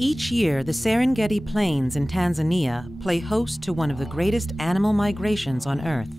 Each year, the Serengeti Plains in Tanzania play host to one of the greatest animal migrations on Earth.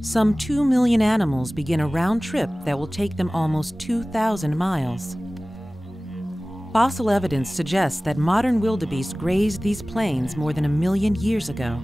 Some 2 million animals begin a round trip that will take them almost 2,000 miles. Fossil evidence suggests that modern wildebeest grazed these plains more than a million years ago.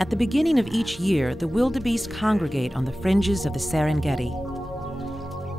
At the beginning of each year, the wildebeest congregate on the fringes of the Serengeti,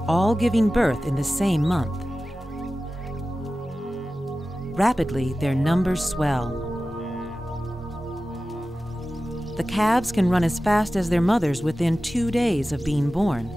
all giving birth in the same month. Rapidly, their numbers swell. The calves can run as fast as their mothers within two days of being born.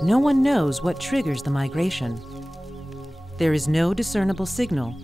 No one knows what triggers the migration. There is no discernible signal.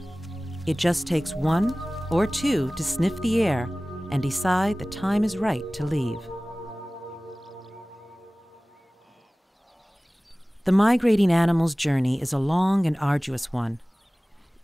It just takes one or two to sniff the air and decide the time is right to leave. The migrating animal's journey is a long and arduous one.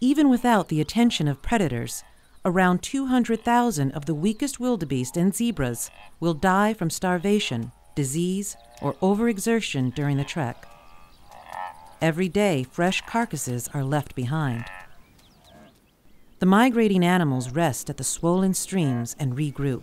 Even without the attention of predators, around 200,000 of the weakest wildebeest and zebras will die from starvation, disease, or overexertion during the trek. Every day, fresh carcasses are left behind. The migrating animals rest at the swollen streams and regroup.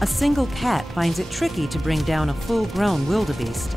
A single cat finds it tricky to bring down a full grown wildebeest.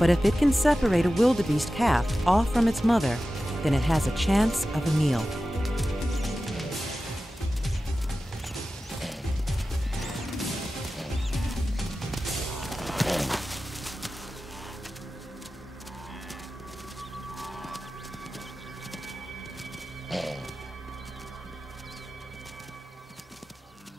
But if it can separate a wildebeest calf off from its mother, then it has a chance of a meal.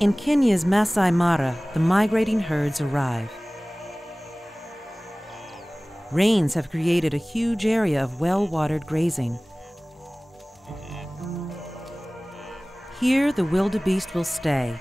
In Kenya's Masai Mara, the migrating herds arrive. Rains have created a huge area of well watered grazing. Here, the wildebeest will stay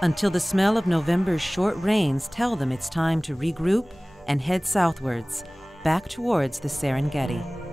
until the smell of November's short rains tell them it's time to regroup and head southwards, back towards the Serengeti.